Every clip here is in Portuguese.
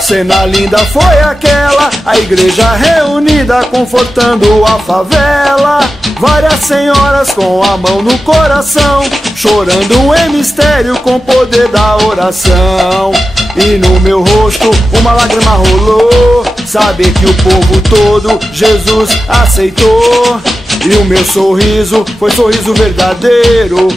cena linda foi aquela, a igreja reunida confortando a favela. Várias senhoras com a mão no coração, chorando em mistério com o poder da oração. E no meu rosto uma lágrima rolou, saber que o povo todo Jesus aceitou. E o meu sorriso foi sorriso verdadeiro.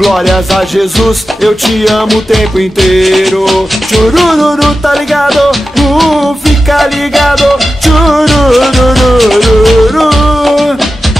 Glórias a Jesus, eu te amo o tempo inteiro. Churururu, tá ligado? Uh, fica ligado. Churururu,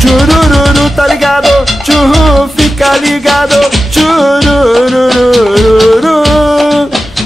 churururu, tá ligado? Churru, fica ligado. Churururu,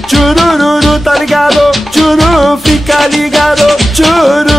churururu, tá ligado? Churru, fica ligado. Churururu.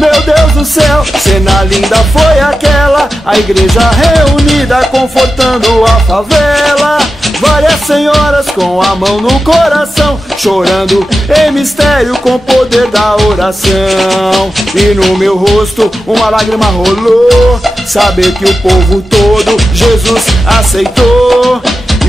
Meu Deus do céu, cena linda foi aquela. A igreja reunida confortando a favela. Várias senhoras com a mão no coração, chorando em mistério com o poder da oração. E no meu rosto uma lágrima rolou. Saber que o povo todo Jesus aceitou.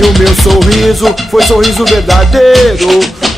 E o meu sorriso foi sorriso verdadeiro.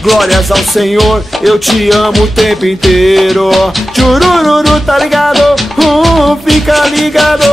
Glórias ao Senhor, eu te amo o tempo inteiro. Churururu, tá ligado? Uh, fica ligado.